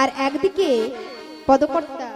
আর একদিকে পদকর্তা।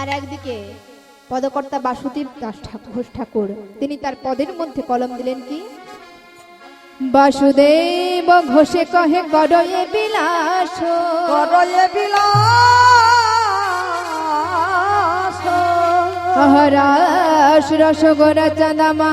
আর একদিকে পদকর্তা বাসুদেব দাস ঘোষ ঠাকুর। তিনি তার পদের মধ্যে কলম দিলেন কি? বাসুদেব ঘোষে কহে গড়য়ে বিলাস। করয়ে বিলাস। অহরাস রসগোরা চাঁদামা।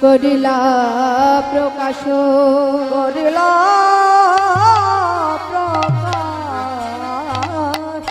করিলা প্রকাশ। করিলা প্রকাশ।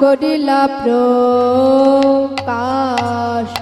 করিলা প্রকাশ।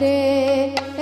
রে এ,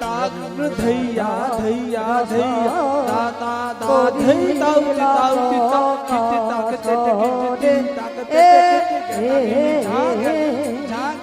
દાતા થૈયા થૈયા થૈયા દાતા દા થઈ તાવ તાવ તાવ તાક તે તે તાક તે તે જાગ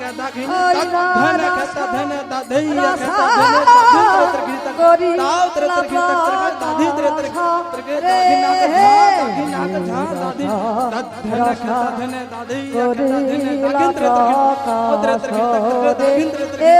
જાગ गोरी ताव तिर तिर तिर तिर दादी तिर तिर तिर दादी नाक झा दादी नाक झा दादी धन खा धन दादी गोरी नागिन तिर तिर तिर तिर दागिन तिर तिर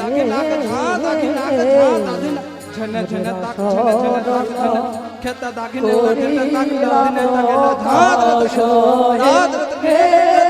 दागी नाक झा दागी नाक झा दादी झन झन तक झन झन तक झन खेत दागी ने ने दागी दादी ने दागी ने झा दादी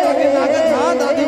दादी नाक झा दादी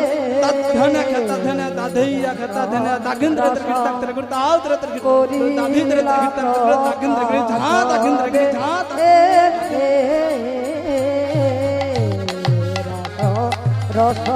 রস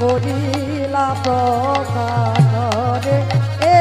করিলা রে এ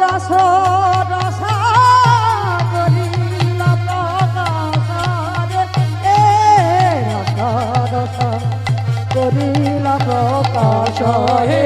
রস প্রকাশ হে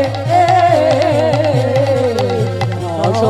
রস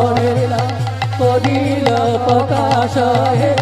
করিল প্রকাশ হে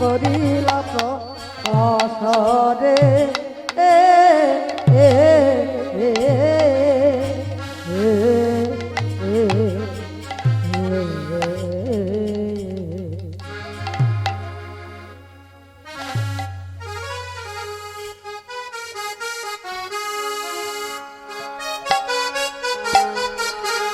করিলা প্রকাশরে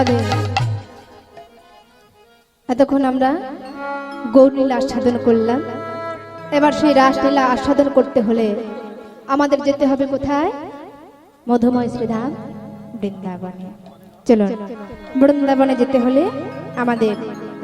রাধে এতক্ষণ আমরা গৌরলীলা আস্বাদন করলাম। এবার সেই রাসলীলা আস্বাদন করতে হলে আমাদের যেতে হবে কোথায়? মধুময় শ্রীধাম বৃন্দাবনে। চলো বৃন্দাবনে যেতে হলে আমাদের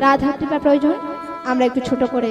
রাধা কৃপা প্রয়োজন। আমরা একটু ছোট করে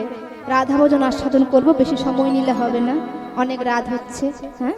রাধা ভোজন আস্বাদন করব, বেশি সময় নিলে হবে না। অনেক রাত হচ্ছে হ্যাঁ?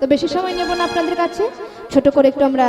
তো বেশি সময় নেব না আপনাদের কাছে। ছোট করে একটু আমরা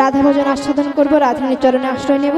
রাধা ভজন আস্বাদন করব রাধারানীর চরণে আশ্রয় নেব।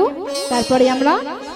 তারপরে আমরা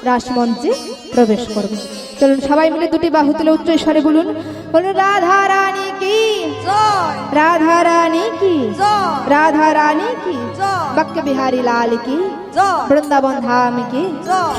রাসমঞ্চে প্রবেশ করব। চলুন সবাই মিলে দুটি বাহু তুলে উচ্চ স্বরে বলুন। বলুন, রাধা রানী কি? রাধা রানী কি? রাধা রানী কি? বক্ক বিহারী লাল কি? বৃন্দাবন ধাম কি?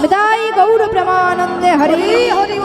বিদায় গৌর প্রেমানন্দে হরি হরি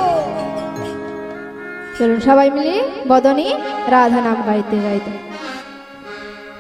চলুন সবাই মিলে বদনী রাধা নাম গাইতে গাইতে।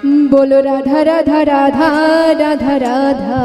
हम्म, बोलो राधा राधा राधा राधा राधा।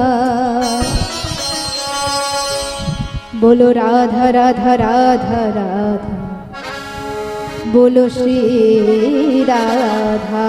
बोलो राधा राधा राधा राधा। बोलो श्री राधा।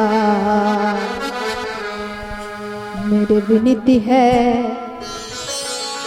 मेरे विनती है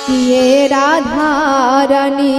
कि ये राधा रानी,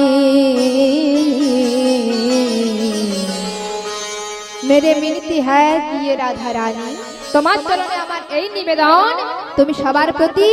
मेरे विनती है कि ये राधा रानी তোমার চরণে আমার এই নিবেদন তুমি সবার প্রতি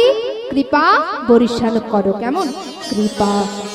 কৃপা বরিশাল করো কেমন কৃপা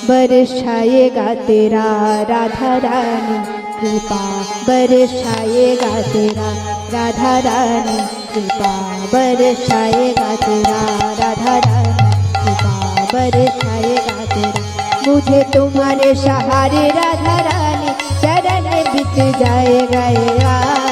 বর্ষায়েগা তেরা রাধা রানী কৃপা বর্ষায়েগা তেরা রাধা রানী কৃপা বর্ষায়েগা তেরা রাধা রানী कृपा बरसाएगा तेरा मुझे तुम्हारे सहारे राधा रानी चरण बीत जाएगा या कृपा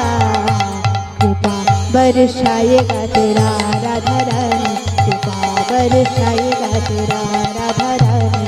बरसाएगा तेरा राधा रानी कृपा बरसाएगा तेरा राधा रानी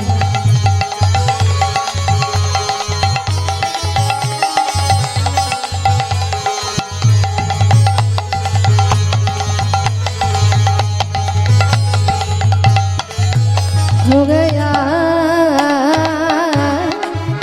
हो गया,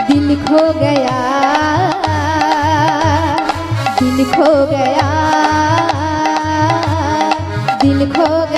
दिल खो गया, दिल खो गया। ভোগ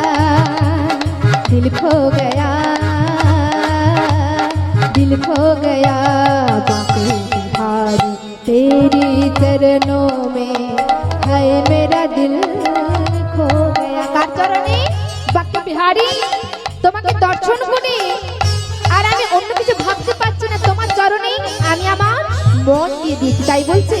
গীত তাই বলছে,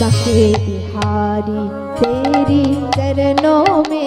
বাঁকে বিহারি তেরি চরনো মে,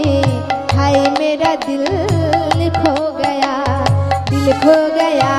হায় মেরা দিল খো গয়া, দিল খো গয়া,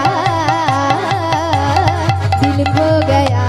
দিল খো গয়া,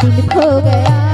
দিল খো গয়া।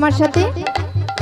আমার সাথে।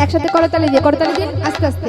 একসাথে করতালি দিয়ে করতালি দিন আস্তে আস্তে।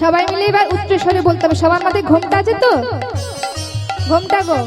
সবাই মিলে এবার উচ্চ স্বরে বলতে হবে। সবার মাথায় ঘোমটা আছে তো? ঘোমটা গো।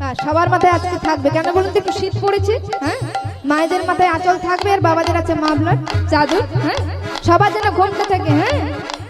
হ্যাঁ সবার মাথায় আজকে থাকবে। কেন বলুন তো একটু শীত পড়েছে? হ্যাঁ? মায়েদের মাথায় আঁচল থাকবে আর বাবাদের আছে মাফলার, চাদর হ্যাঁ? সবার যেন ঘোমটা থাকে হ্যাঁ?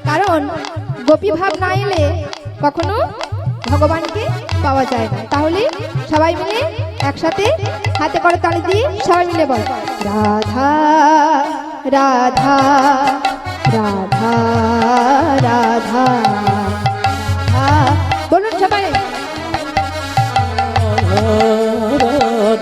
কারণ গোপী ভাব না এলে কখনো ভগবানকে পাওয়া যায় না। তাহলে সবাই মিলে একসাথে হাতে করে তালি দিয়ে সবাই মিলে বল। রাধা রাধা রাধা রাধা। রাধা বলুন সবাই।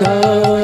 রাধা।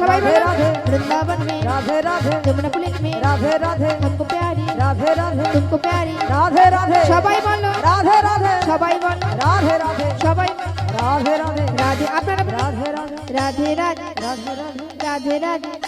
सबाई बोलो वृंदावन में राधे राधे जमुना पुलिस में राधे राधे हमको प्यारी राधे राधे तुमको प्यारी राधे राधे सबाई बोलो राधे राधे सबाई बोलो राधे राधे सबाई राधे राधे राधे अपना राधे राधे राधे राधे राधे राधे राधे राधे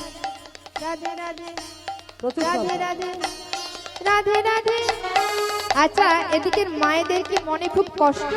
राधे राधे राधे राधे রাধে রাধে আচ্ছা এদিকের মায়েদের কি মনে খুব কষ্ট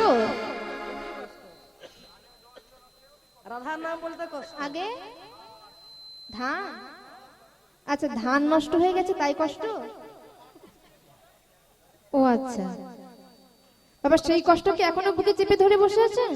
রাধার নাম বলতে কষ্ট আগে ধান? আচ্ছা ধান নষ্ট হয়ে গেছে, তাই কষ্ট? ও আচ্ছা। বাবা, সেই কষ্ট কি এখনও বুকে চেপে ধরে বসে আছেন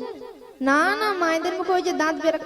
না না, মায়েদের মুখে ওই যে দাঁত বের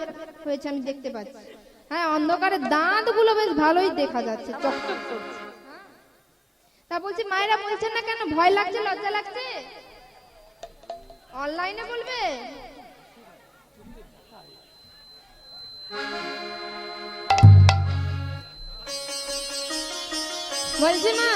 হয়েছে, আমি দেখতে পাচ্ছি। হ্যাঁ অন্ধকারে দাঁতগুলো বেশ ভালোই দেখা যাচ্ছে তা বলছি, মায়েরা বলছেন না কেন, ভয় লাগছে, লজ্জা লাগছে? অনলাইনে বলবে? বলছি মা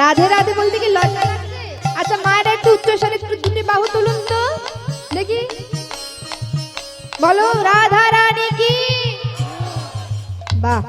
রাধে রাধে বলতে কি লজ্জা লাগছে? আচ্ছা মায়েরা একটু উচ্চস্বরে দুটি বাহু তুলুন তো। দেখি। বলো রাধা রানী কি? বাহ,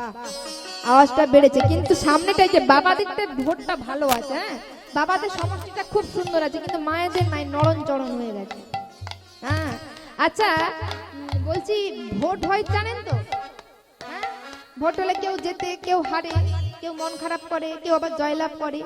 আওয়াজটা বেড়েছে, কিন্তু সামনেটাই যে বাবাদেরটা ভোটটা ভালো আছে হ্যাঁ? বাবাদের সমষ্টিটা খুব সুন্দর আছে, কিন্তু মায়েদের নাই নরম চরণ হয়ে গেছে। হ্যাঁ আচ্ছা বলছি, ভোট হয় জানেন তো? হ্যাঁ? ভোট হলে কেউ যেতে কেউ হারে। কেউ মন খারাপ করে, কেউ আবার জয়লাভ করে।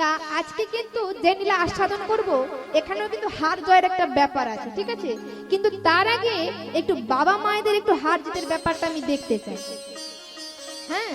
তা আজকে কিন্তু যে নীলা আস্বাদন করব, এখানেও কিন্তু হার জয়ের একটা ব্যাপার আছে, ঠিক আছে? কিন্তু তার আগে একটু বাবা মায়েদের একটু হার জিতের ব্যাপারটা আমি দেখতে চাই। হ্যাঁ?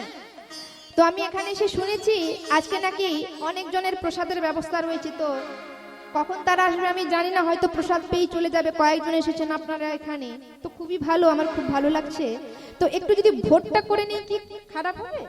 তো আমি এখানে এসে শুনেছি, আজকে নাকি অনেক জনের প্রসাদের ব্যবস্থা রয়েছে, তো কখন তারা আসবে আমি জানি না, হয়তো প্রসাদ পেয়েই চলে যাবে, কয়েকজন এসেছেন আপনারা এখানে। তো খুবই ভালো, আমার খুব ভালো লাগছে। তো একটু যদি ভোটটা করে নিই কি খারাপ হবে?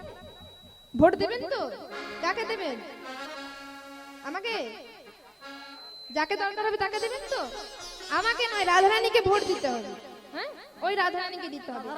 ভোট দেবেন তো? কাকে দেবেন? আমাকে? যাকে দরকার হবে তাকে দেবেন তো? আমাকে নয়, রাধারানীকে ভোট দিতে হবে। হ্যাঁ? ওই রাধারানীকে দিতে হবে।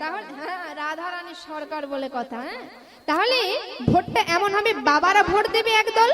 তাহলে হ্যাঁ রাধারানী সরকার বলে কথা হ্যাঁ? তাহলে ভোটটা এমন হবে, বাবারা ভোট দেবে একদল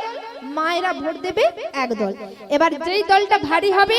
মায়েরা ভোট দেবে একদল এবার যেই দলটা ভারী হবে,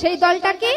সেই দলটাকে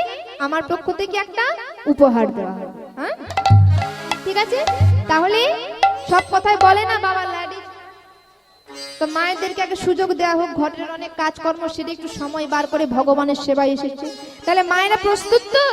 আমার পক্ষ থেকে একটা উপহার দেওয়া হবে। হ্যাঁ? ঠিক আছে? তাহলে সব কথাই বলে না বাবা ল্যাডি। তো মায়েদেরকে একটা সুযোগ দেওয়া হোক, ঘরের অনেক কাজকর্ম সেটা একটু সময় বার করে ভগবানের সেবায় এসেছে। তাহলে মায়েরা প্রস্তুত তো?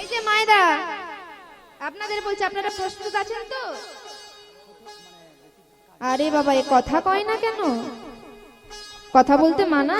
এই যে মায়েরা, আপনাদের বলছে, আপনারা প্রস্তুত আছেন তো? আরে বাবা, এ কথা কয় না কেন? কথা বলতে মানা?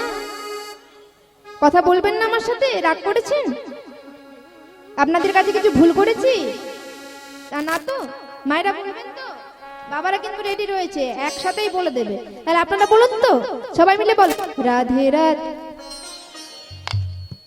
কথা বলবেন না আমার সাথে? রাগ করেছেন? আপনাদের কাছে কিছু ভুল করেছি? তা না তো? মায়েরা বলবেন তো? বাবারা কিন্তু রেডি রয়েছে, একসাথেই বলে দেবে। তাহলে আপনারা বলুন তো? সবাই মিলে বল। রাধে রাধে।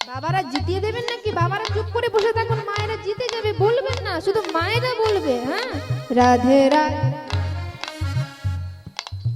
বাবারা জিতিয়ে দেবেন নাকি? বাবারা চুপ করে বসে থাকুন, মায়েরা জিতে যাবে। বলবেন না, শুধু মায়েরা বলবে হ্যাঁ? রাধে রাধে।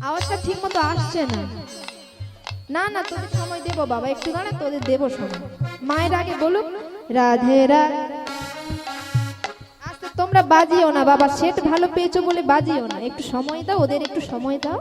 আওয়াজটা ঠিক মতো আসছে না। না না, তোদের সময় দেবো, বাবা। একটু দাঁড়া, তোদের দেবো সময়। মায়ের আগে বলুক। রাধে রাধে। তোমরা বাজিও না, বাবা। সেট ভালো পেয়েছ বলে বাজিও না। একটু সময় দাও, ওদের একটু সময় দাও।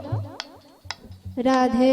রাধে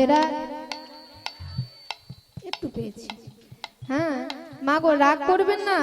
একটু পেয়েছি। হ্যাঁ মা গো রাগ করবেন না।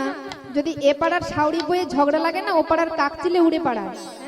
যদি এ পাড়ার সাউরি বইয়ে ঝগড়া লাগে না, ও পাড়ার কাকচিলে উড়ে পাড়ার হ্যাঁ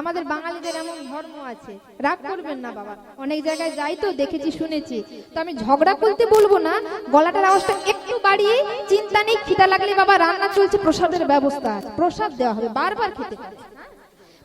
আমাদের বাঙালিদের এমন ধর্ম আছে। রাগ করবেন না বাবা। অনেক জায়গায় যাই তো দেখেছি শুনেছি। তো আমি ঝগড়া করতে বলব না গলাটার আওয়াজটা একটু বাড়িয়ে চিন্তা নেই খিদা লাগলে বাবা রান্না চলছে প্রসাদের ব্যবস্থা আছে। প্রসাদ দেওয়া হবে বারবার খেতে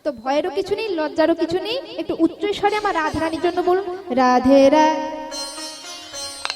তো ভয়েরও কিছু নেই লজ্জারও কিছু নেই একটু উচ্চ স্বরে আমার রাধারানীর জন্য বলুন। রাধে রা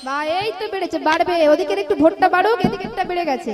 বা এই তো বেড়েছে বাড়বে। ওদিকের একটু ভোটটা বাড়ুক এদিকে একটা বেড়ে গেছে।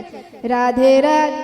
রাধে রাধে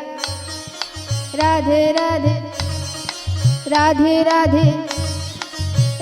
রাধে রাধে। রাধে রাধে।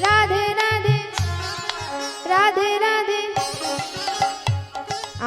রাধে রাধে। রাধে রাধে।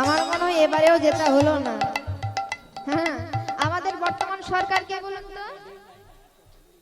আমার মনে হয় এবারেও যেটা হলো না। হ্যাঁ আমাদের বর্তমান সরকার কে বলুন তো?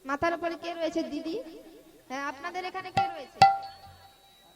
মাথার উপরে কে রয়েছে, দিদি? হ্যাঁ আপনাদের এখানে কে রয়েছে?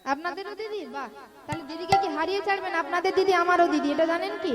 আপনাদেরও দিদি? বাহ, তাহলে দিদিকে কি হারিয়ে ছাড়বেন? আপনাদের দিদি, আমারও দিদি, এটা জানেন কি?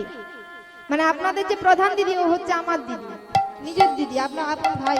মানে আপনাদের যে প্রধান দিদি, ও হচ্ছে আমার দিদি, নিজের দিদি, আপনার আপন ভাই?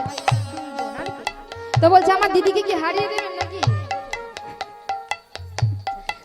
তো বলছে আমার দিদিকে কি হারিয়ে দেবেন নাকি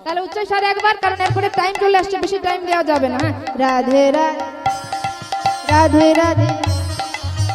তাহলে উচ্চ স্বরে একবার কারণ এরপরে টাইম চলে আসছে বেশি টাইম দেওয়া যাবে না হ্যাঁ রাধে রাধে রাধে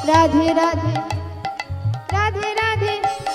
রাধে রাধে রাধে রাধে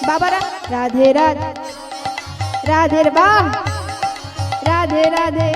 বাবারা রাধে রাধে রাধের বা রাধে রাধে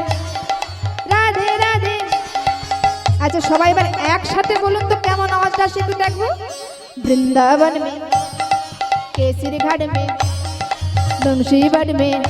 রাধে রাধে আচ্ছা সবাই এবার একসাথে বলুন তো কেমন আওয়াজটা আসে দেখব বৃন্দাবন মেলা केसरी घाट में बंशीवन में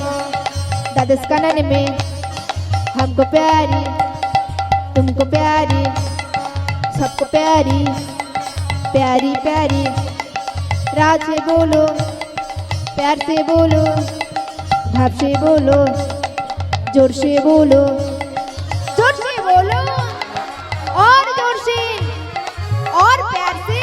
दादस कानन में हमको प्यारी तुमको प्यारी सबको प्यारी प्यारी प्यारी राज से बोलो प्यार से बोलो भाव से बोलो जोर से बोलो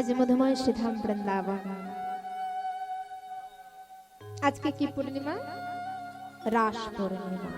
আজ মধুময় শ্রীধাম বৃন্দাবন আজকে কি পূর্ণিমা রাস পূর্ণিমা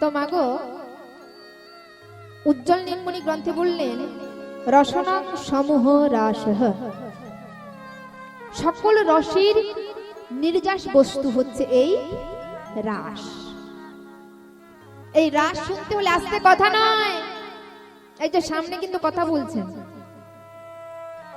তো মাগো উজ্জ্বল নির্মণি গ্রন্থে বললেন রসনাং সমূহ রাস সকল রসের নির্যাস বস্তু হচ্ছে এই রাস। এই রাস শুনতে হলে আসতে কথা নয়। এই যে সামনে কিন্তু কথা বলছেন।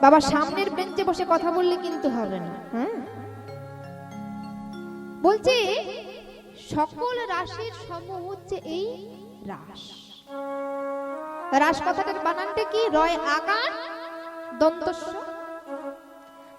বাবা, সামনের বেঞ্চে বসে কথা বললে কিন্তু হবে না হ্যাঁ? বলছে, সকল রাশির সমূহ হচ্ছে এই রাস রাস কথাটার বানানটা কি? রয় আকার দন্তস্ব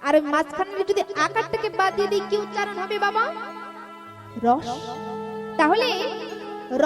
আর মাঝখানে যদি আকারটাকে বাদ দিয়ে দিই, কি উচ্চারণ হবে বাবা? রস। তাহলে র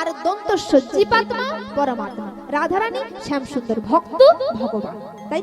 আর দন্তস্ব জীবাত্মা পরমাত্মা। রাধারানী শ্যামসুন্দর ভক্ত, ভগবান। তাই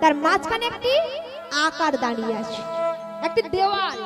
তার মাঝখানে একটি আকার দাঁড়িয়ে আছে। একটি দেওয়াল।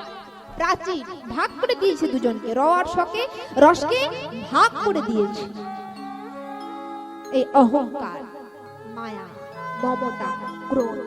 প্রাচীর ভাগ করে দিয়েছে দুজনকে। র আর শকে রসকে ভাগ করে দিয়েছে। এই অহংকার, মায়া, মমতা, ক্রোধ,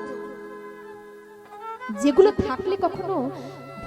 যেগুলো থাকলে কখনো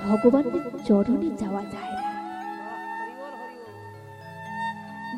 ভগবানের চরণে যাওয়া যায়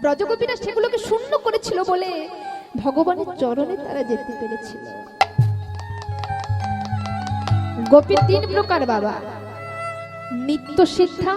ব্রজগোপীরা সেগুলোকে শূন্য করেছিল বলে ভগবানের চরণে তারা যেতে পেরেছিল। গোপী তিন প্রকার বাবা। নিত্য সিদ্ধা,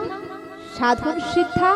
সাধন সিদ্ধা,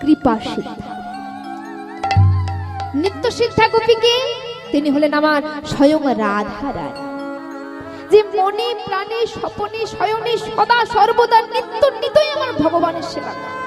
কৃপা সিদ্ধা। নিত্য শিক্ষা গোপীকে তিনি হলেন আমার স্বয়ং রাধা রানী। যে মনে, প্রাণে, স্বপনে স্বয়নে সদা সর্বদা নিত্য নিতই আমার ভগবানের সেবা করে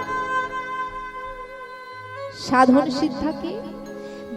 সাধন সিদ্ধাকে,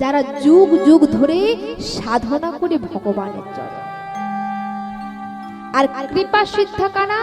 যারা যুগ যুগ ধরে সাধনা করে ভগবানের চরণ। আর কৃপা সিদ্ধা কারা?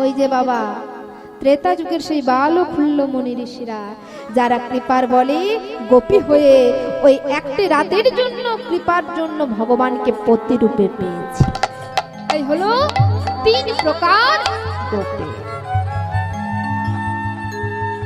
ওই যে বাবা, ত্রেতা যুগের সেই বালো খুল্ল মনি ঋষিরা, যারা কৃপার বলে গোপী হয়ে ওই একটি রাতের জন্য কৃপার জন্য ভগবানকে প্রতিরূপে পেয়েছে। এই হলো তিন প্রকার গোপী।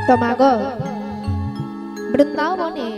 তোমাগ বৃন্দাবনে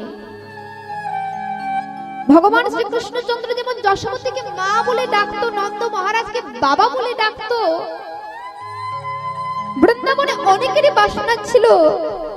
ভগবান শ্রীকৃষ্ণচন্দ্র যেমন যশোমতীকে মা বলে ডাকতো, নন্দ মহারাজকে বাবা বলে ডাকতো। বৃন্দাবনে অনেকেরই বাসনা ছিল,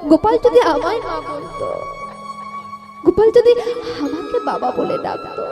গোপাল যদি আমায় মা বলতো, গোপাল যদি আমাকে বাবা বলে ডাকতো।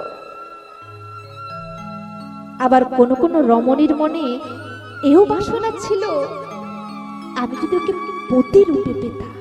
আবার কোন কোন রমণীর মনে এও বাসনা ছিল, আমি যদি ওকে পতি রূপে পেতাম।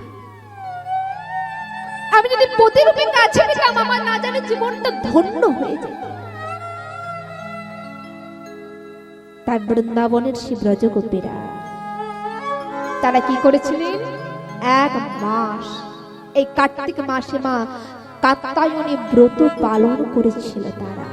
আমি যদি পতি রূপে কাছে পেতাম, আমার না জানে জীবনটা ধন্য হয়ে যেত। তার বৃন্দাবনের সেই ব্রজগোপীরা তারা কি করেছিলেন? এক মাস, এই কার্তিক মাসে মা কাত্তায়নী ব্রত পালন করেছিল তারা।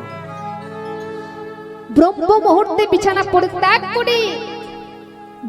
ব্রহ্ম মুহূর্তে বিছানা পরিত্যাগ করে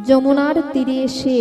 যমুনার তীরে এসে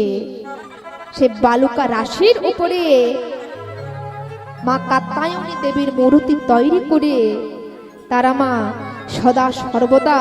সে বালুকা রাশির উপরে মা কাত্তায়নী দেবীর মূর্তি তৈরি করে তারা মা সদা সর্বদা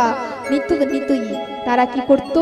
নিত্য নিত্যই তারা কি করত?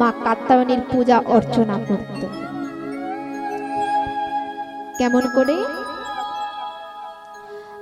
মা কাত্তায়নীর পূজা অর্চনা করত। কেমন করে?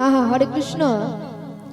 আহা, হরে কৃষ্ণ।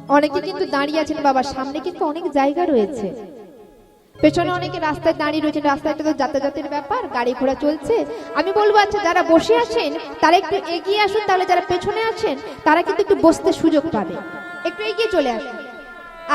অনেকে কিন্তু দাঁড়িয়ে আছেন বাবা সামনে, কিন্তু অনেক জায়গা রয়েছে। পেছনে অনেকে রাস্তায় দাঁড়িয়ে রয়েছেন, রাস্তায় তো যাতায়াতের ব্যাপার, গাড়ি ঘোড়া চলছে। আমি বলব আচ্ছা যারা বসে আছেন, তারা একটু এগিয়ে আসুন, তাহলে যারা পেছনে আছেন, তারা কিন্তু একটু বসতে সুযোগ পাবে। একটু এগিয়ে চলে আসুন।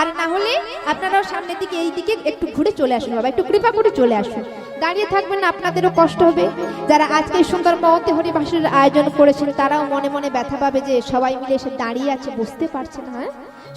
আর না হলে আপনারাও সামনের দিকে, এই দিকে একটু ঘুরে চলে আসুন বাবা, একটু কৃপা করে চলে আসুন। দাঁড়িয়ে থাকবেন না, আপনাদেরও কষ্ট হবে। যারা আজকে সুন্দর মহতে হরিবাসের আয়োজন করেছেন, তারাও মনে মনে ব্যথা পাবে যে সবাই মিলে এসে দাঁড়িয়ে আছে, বুঝতে পারছে না হ্যাঁ?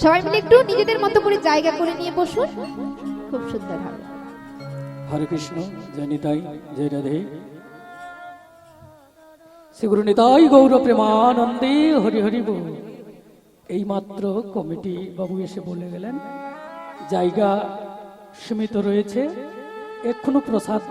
সবাই মিলে একটু নিজেদের মতো করে জায়গা করে নিয়ে বসুন। খুব সুন্দর হবে। হরে কৃষ্ণ, জয় নিতাই, জয় রাধে। শ্রী গুরু নিতাই গৌর প্রেমানন্দে হরি হরি বল। এই মাত্র কমিটি বাবু এসে বলে গেলেন, জায়গা সীমিত রয়েছে এখনও প্রসাদ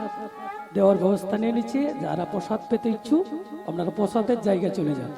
দেওয়ার ব্যবস্থা নিয়ে নিচ্ছে, যারা প্রসাদ পেতে ইচ্ছুক, আপনারা প্রসাদের জায়গা চলে যান।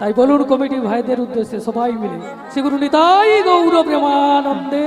তাই বলুন কমিটি ভাইদের উদ্দেশ্যে সবাই মিলে শ্রী গুরু নিতাই গৌর প্রেমানন্দে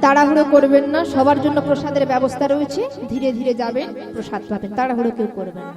তাড়াহুড়ো করবেন না, সবার জন্য প্রসাদের ব্যবস্থা রয়েছে। ধীরে ধীরে যাবেন, প্রসাদ পাবেন, তাড়াহুড়ো কেউ করবেন না।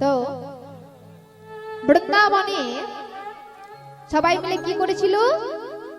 তো, বৃন্দাবনে সবাই মিলে কি করেছিল?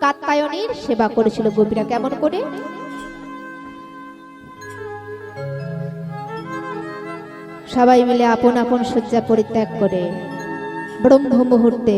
কাত্তায়নীর সেবা করেছিল গোপীরা, কেমন করে? সবাই মিলে আপন আপন শয্যা পরিত্যাগ করে ব্রহ্ম মুহূর্তে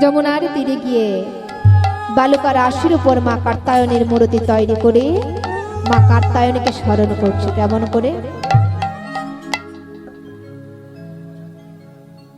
যমুনার তীরে গিয়ে বালুকা রাশির উপর মা কার্তায়নের মূর্তি তৈরি করে মা কার্তায়নীকে স্মরণ করছে, কেমন করে?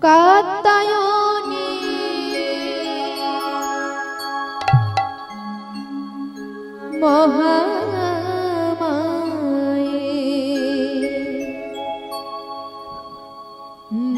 কাত্তায়নী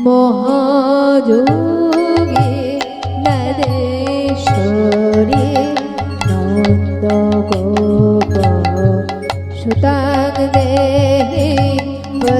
মহাযোগে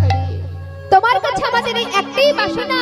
হে তোমার কাছে আমাদের একটাই বাসনা,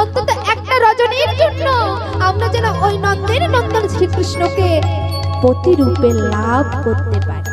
অন্তত একটা রজনীর জন্য আমরা যেন ওই নন্দের নন্দন শ্রীকৃষ্ণকে প্রতিরূপে লাভ করতে পারি।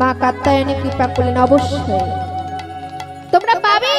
মা কাত্তায়নী কৃপা করলেন অবশ্যই। তোমরা পাবে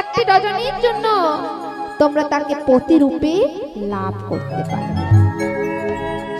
একটি রজনীর জন্য, তোমরা তাকে প্রতিরূপে লাভ করতে পারবে।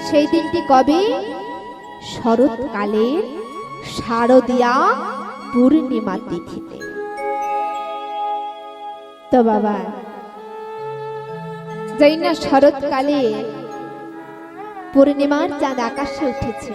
সেই দিনটি কবে? শরৎকালের শারদিয়া পূর্ণিমা তিথিতে। তো বাবা, যাই না শরৎকালে পূর্ণিমার চাঁদ আকাশে উঠেছে,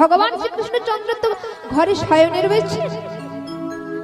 ভগবান শ্রীকৃষ্ণ চন্দ্র তো ঘরে শয়নে রয়েছে।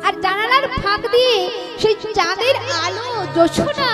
আর জানালার ফাঁক দিয়ে সেই চাঁদের আলো, জোছনা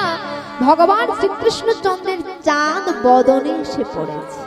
ভগবান শ্রীকৃষ্ণ চন্দ্রের চাঁদ বদনে এসে পড়েছে।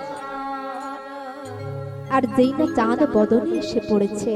আর যেই না চাঁদ বদনে এসে পড়েছে,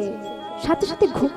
সাথে সাথে ঘুম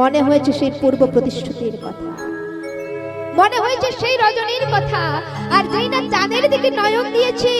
মনে হয়েছে সেই পূর্ব প্রতিশ্রুতির কথা। মনে হয়েছে সেই রজনীর কথা। আর যেই না চাঁদের দিকে নয়ন দিয়েছে,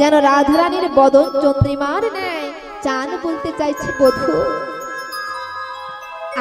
যেন রাধারানীর বদন চন্দ্রিমার নেয় চাঁদ বলতে চাইছে বধূ,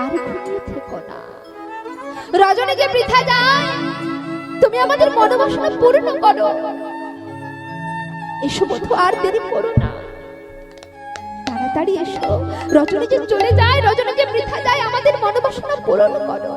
আর ঘুমিয়ে থেকো না। রজনী যে বৃথা যায়, তুমি আমাদের মনোবাসনা পূর্ণ করো। এসো বধূ, আর দেরি করো না। তাড়াতাড়ি এসো। রজনী যে চলে যায়, রজনী যে বৃথা যায়, আমাদের মনোবাসনা পূরণ করো।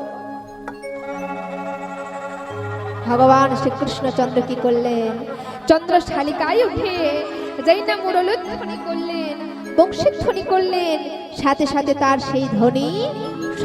ভগবান শ্রীকৃষ্ণ চন্দ্র কি করলেন? চন্দ্র শালিকায় উঠে যেই না মুরলোধ্বনি করলেন বংশীধ্বনি করলেন, সাথে সাথে তার সেই ধ্বনি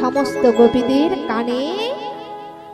সমস্ত গোপীদের কানে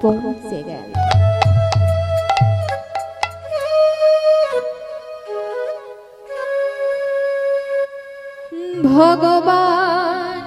পৌঁছে গেল। ভগবান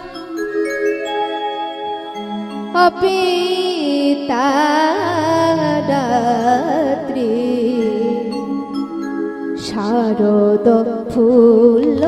অপিতারাত্রি শারদ ফুল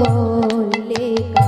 মল্লিকা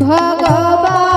ভগবান।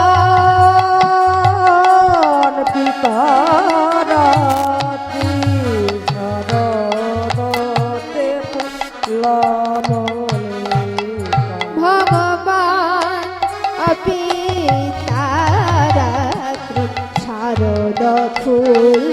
শারদ ফুল